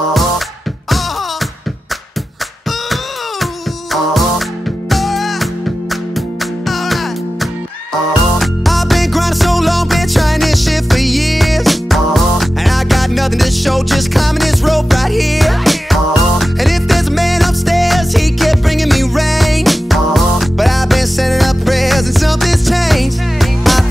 Oh.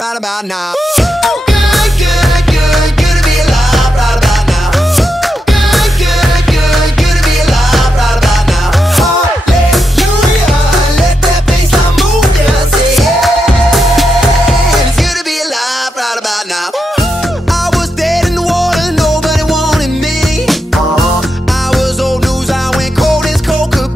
right about now.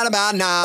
right about now.